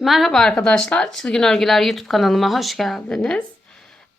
Merhaba arkadaşlar. Çılgın Örgüler YouTube kanalıma hoş geldiniz.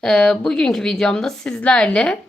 Ee, bugünkü videomda sizlerle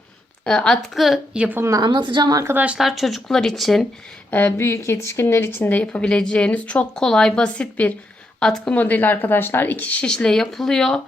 e, atkı yapımını anlatacağım arkadaşlar. Çocuklar için, e, büyük yetişkinler için de yapabileceğiniz çok kolay, basit bir atkı modeli arkadaşlar. İki şişle yapılıyor.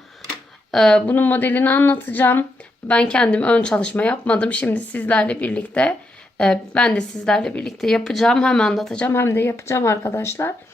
Ee, bunun modelini anlatacağım. Ben kendim ön çalışma yapmadım. Şimdi sizlerle birlikte e, ben de sizlerle birlikte yapacağım. Hem anlatacağım hem de yapacağım arkadaşlar. E,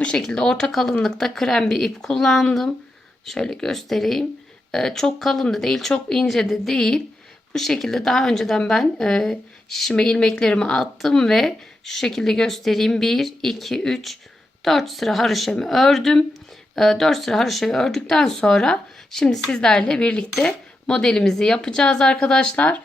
Bu şekilde orta kalınlıkta krem bir ip kullandım. Şöyle göstereyim. E, Çok kalın da değil, çok ince de değil. Bu şekilde daha önceden ben e, şişime ilmeklerimi attım ve şu şekilde göstereyim. 1, 2, 3, 4 sıra haroşamı ördüm. 4 sıra haroşayı ördükten sonra şimdi sizlerle birlikte modelimizi yapacağız arkadaşlar.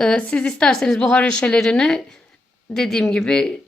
Siz isterseniz bu haroşalarını dediğim gibi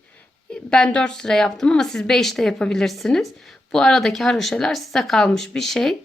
ben 4 sıra yaptım ama siz 5 de yapabilirsiniz. Bu aradaki haroşalar size kalmış bir şey.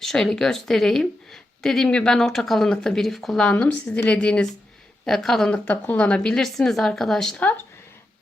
Şöyle göstereyim. Dediğim gibi ben orta kalınlıkta bir ip kullandım. Siz dilediğiniz e, kalınlıkta kullanabilirsiniz arkadaşlar.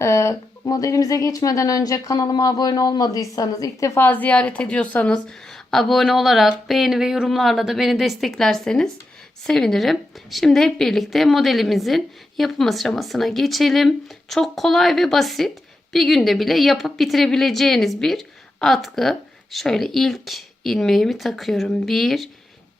E, Modelimize geçmeden önce kanalıma abone olmadıysanız, ilk defa ziyaret ediyorsanız abone olarak beğeni ve yorumlarla da beni desteklerseniz sevinirim. Şimdi hep birlikte modelimizin yapım aşamasına geçelim. Çok kolay ve basit. Bir günde bile yapıp bitirebileceğiniz bir atkı. Şöyle ilk ilmeğimi takıyorum. Bir,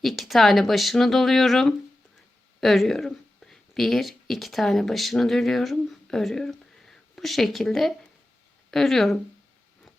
iki tane başını doluyorum. Örüyorum. Bir, iki tane başını doluyorum. Örüyorum. Bu şekilde örüyorum.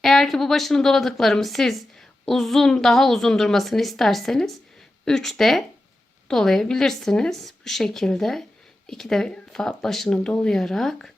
Eğer ki bu başını doladıklarımı siz uzun daha uzun durmasını isterseniz 3 de dolayabilirsiniz. Bu şekilde iki defa başını dolayarak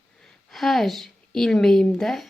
her ilmeğimde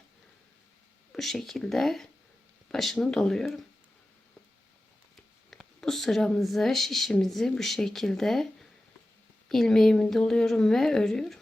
bu şekilde başını doluyorum. Bu sıramızı şişimizi bu şekilde ilmeğimi doluyorum ve örüyorum.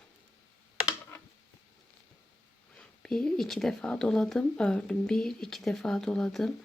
Bir iki defa doladım ördüm. Bir iki defa doladım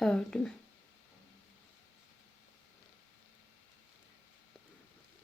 ördüm.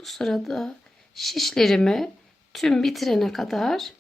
Bu sırada şişlerimi tüm bitirene kadar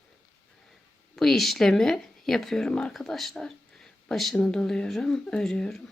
bu işlemi yapıyorum arkadaşlar. Başını doluyorum, örüyorum.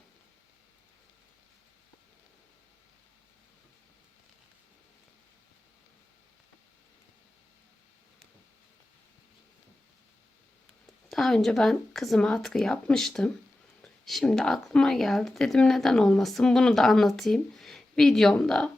Daha önce ben kızıma atkı yapmıştım. Şimdi aklıma geldi. Dedim neden olmasın bunu da anlatayım. Videomda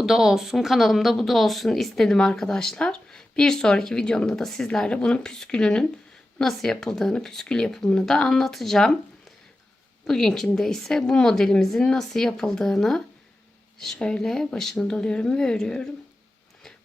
bu da olsun. Kanalımda bu da olsun istedim arkadaşlar. Bir sonraki videomda da sizlerle bunun püskülünün nasıl yapıldığını, püskül yapımını da anlatacağım. Bugünkünde ise bu modelimizin nasıl yapıldığını şöyle başını doluyorum ve örüyorum.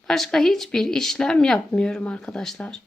Başka hiçbir işlem yapmıyorum arkadaşlar.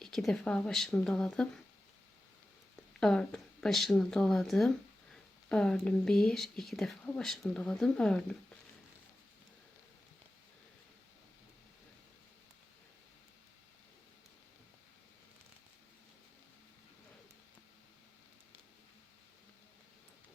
İki defa başını doladım. Ördüm. Başını doladım. Ördüm. Bir, iki defa başını doladım. Ördüm.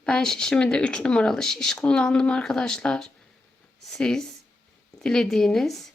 Ben şişimi de 3 numaralı şiş kullandım arkadaşlar. Siz dilediğiniz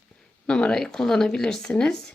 numarayı kullanabilirsiniz.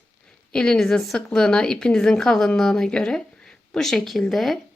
Elinizin sıklığına, ipinizin kalınlığına göre bu şekilde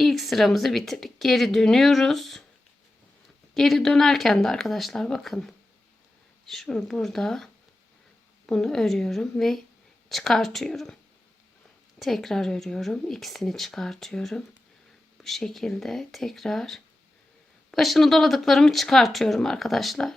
ilk sıramızı bitirdik. Geri dönüyoruz. Geri dönerken de arkadaşlar bakın. Şu burada bunu örüyorum ve çıkartıyorum. Tekrar örüyorum. İkisini çıkartıyorum. Bu şekilde tekrar başını doladıklarımı çıkartıyorum arkadaşlar.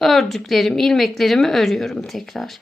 Ördüklerim, ilmeklerimi örüyorum tekrar.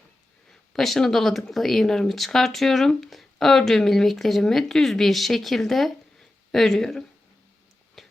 Başını doladıkları iğnelerimi çıkartıyorum. Ördüğüm ilmeklerimi düz bir şekilde örüyorum.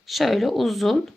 Şöyle uzun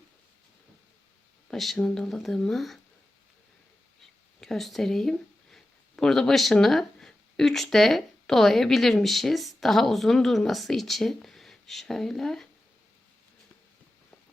başını doladığımı göstereyim. Burada başını 3'te dolayabilirmişiz. Daha uzun durması için. Şöyle.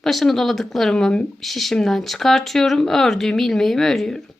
Başını doladıklarımı şişimden çıkartıyorum. Ördüğüm ilmeğimi örüyorum.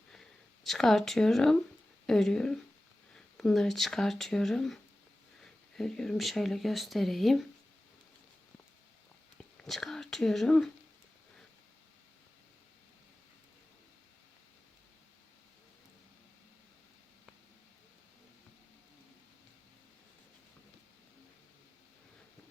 Çıkartıyorum. Örüyorum. Bunları çıkartıyorum. Örüyorum. Şöyle göstereyim. Çıkartıyorum.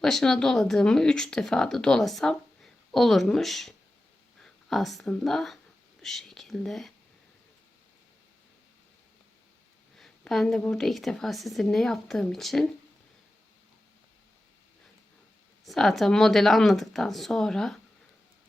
Başına doladığımı 3 defa da dolasam olurmuş. Aslında bu şekilde. Ben de burada ilk defa sizinle yaptığım için zaten modeli anladıktan sonra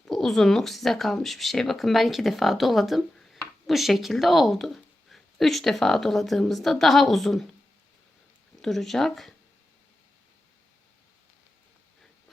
bu uzunluk size kalmış bir şey. Bakın ben iki defa doladım. Bu şekilde oldu. Üç defa doladığımızda daha uzun duracak.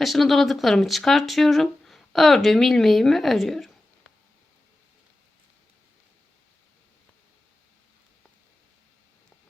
Başına doladıklarımı çıkartıyorum. Ördüğüm ilmeğimi örüyorum.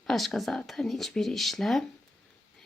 Başka zaten hiçbir işlem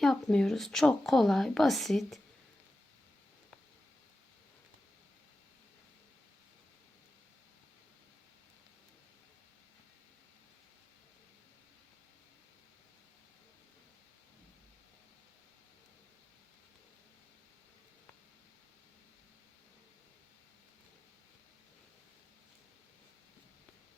yapmıyoruz. Çok kolay, basit.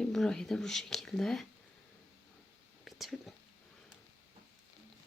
Ve burayı da bu şekilde bitirdim.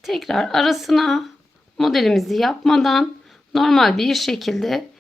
Tekrar arasına modelimizi yapmadan normal bir şekilde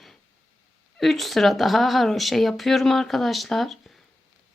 3 sıra daha haroşa yapıyorum arkadaşlar.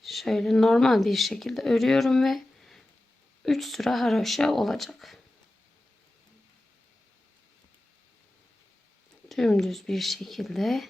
Şöyle normal bir şekilde örüyorum ve 3 sıra haroşa olacak. Dümdüz bir şekilde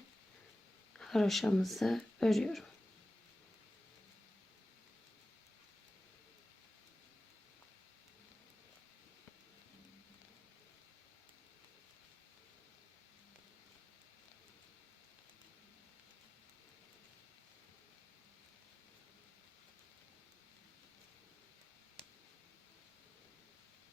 haroşamızı örüyorum.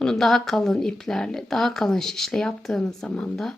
Bunu daha kalın iplerle, daha kalın şişle yaptığınız zaman da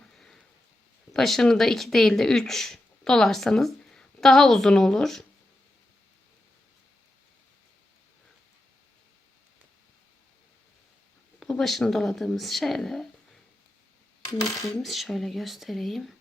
başını da 2 değil de 3 dolarsanız daha uzun olur. Bu başını doladığımız şeyle ilklerimiz şöyle göstereyim.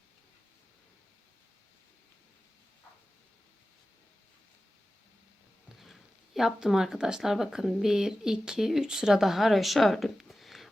Yaptım arkadaşlar. Bakın 1, 2, 3 sırada haroşa ördüm.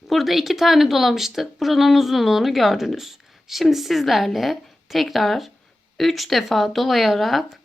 Burada iki tane dolamıştık. Buranın uzunluğunu gördünüz. Şimdi sizlerle tekrar 3 defa dolayarak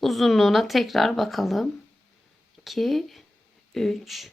uzunluğuna tekrar bakalım. 2, 3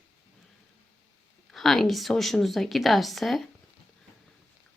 hangisi hoşunuza giderse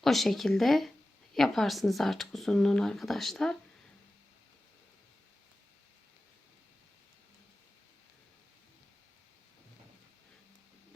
o şekilde yaparsınız artık uzunluğunu arkadaşlar.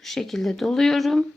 Bu şekilde doluyorum.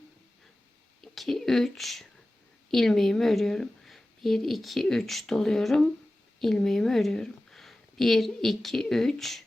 2 3 ilmeğimi örüyorum. 1 2 3 doluyorum. ilmeğimi örüyorum. 1 2 3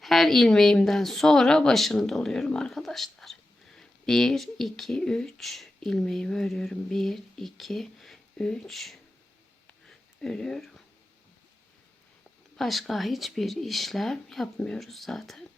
her ilmeğimden sonra başını doluyorum arkadaşlar. 1 2 3 ilmeğimi örüyorum. 1 2 3 örüyorum. Başka hiçbir işlem yapmıyoruz zaten.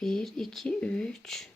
Bir, iki, üç.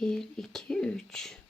Bir, iki, üç.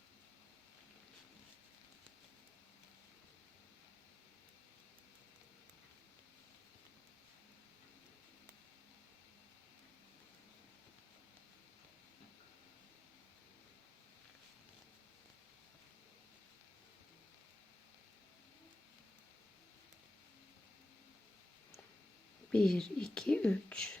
1, 2, 3.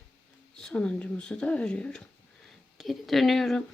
Sonuncumuzu da örüyorum. Geri dönüyorum.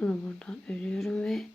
Bunu buradan örüyorum ve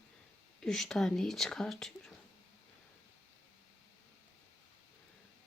3 taneyi çıkartıyorum.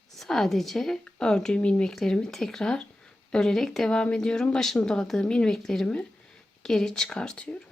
Sadece ördüğüm ilmeklerimi tekrar örerek devam ediyorum. Başını doladığım ilmeklerimi geri çıkartıyorum.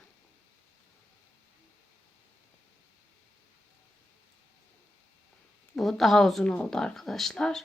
Bu daha uzun oldu arkadaşlar.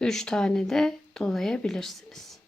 3 tane de dolayabilirsiniz.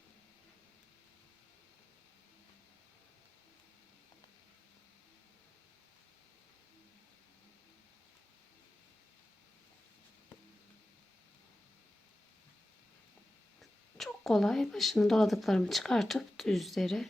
Çok kolay. Başını doladıklarımı çıkartıp düzleri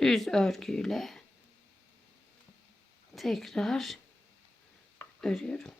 düz örgüyle tekrar örüyorum.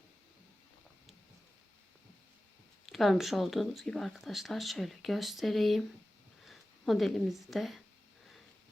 Görmüş olduğunuz gibi arkadaşlar şöyle göstereyim. Modelimizi de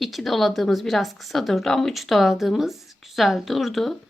iki doladığımız biraz kısa durdu ama üç doladığımız güzel durdu.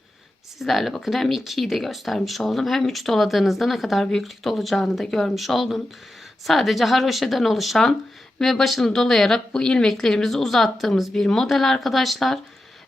Sizlerle bakın hem 2'yi de göstermiş oldum. Hem 3 doladığınızda ne kadar büyüklükte olacağını da görmüş oldunuz. Sadece haroşeden oluşan ve başını dolayarak bu ilmeklerimizi uzattığımız bir model arkadaşlar.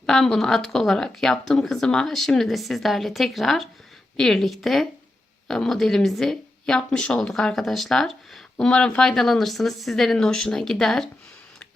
Ben bunu atkı olarak yaptım kızıma. Şimdi de sizlerle tekrar birlikte e, modelimizi yapmış olduk arkadaşlar. Umarım faydalanırsınız. Sizlerin de hoşuna gider.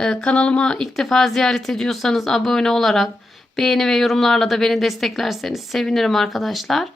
Ee, Kanalıma ilk defa ziyaret ediyorsanız abone olarak beğeni ve yorumlarla da beni desteklerseniz sevinirim arkadaşlar.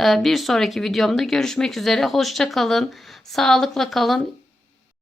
Ee, Bir sonraki videomda görüşmek üzere. Hoşça kalın. Sağlıkla kalın.